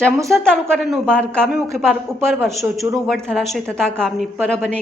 જંબુસર તાલુકાના નોભાર ગામે મુખ્ય પાર્ક ઉપર વર્ષો જૂનો વડ ધરાશય થતાં ગામની પરબ અને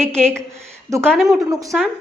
એક એક દુકાને મોટું નુકસાન.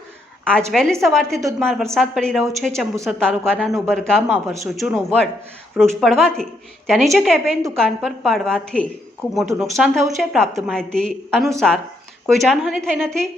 આજ વહેલી સવારથી ધોધમાર વરસાદ પડી રહ્યો છે. ચંબુસર તાલુકાના નોબર ગામમાં વર્ષો જૂનો વડ વૃક્ષ પડવાથી ત્યાં નીચે કેબેન દુકાન પર પાડવાથી ખૂબ મોટું નુકસાન થયું છે. પ્રાપ્ત માહિતી અનુસાર કોઈ જાનહાનિ થઈ નથી.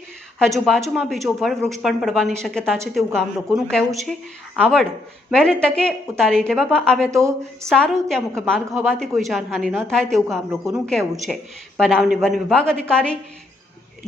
હજુ બાજુમાં બીજો વડ વૃક્ષ પણ પડવાની શક્યતા છે તેવું ગામ લોકોનું કહેવું છે. આ વડ વહેલી તકે ઉતારી લેવામાં આવે તો સારું, ત્યાં મુખ્ય માર્ગ હોવાથી કોઈ જાનહાનિ ન થાય તેવું ગામ લોકોનું કહેવું છે. બનાવની વન વિભાગ અધિકારી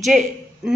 જે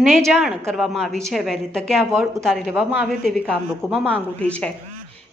ને જાણ કરવામાં આવી છે, વહેલી તકે આ વડ ઉતારી લેવામાં આવે તેવી ગામ લોકોમાં માંગ ઉઠી છે.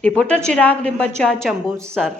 રિપોર્ટર ચિરાગ લિંબચા જંબુસર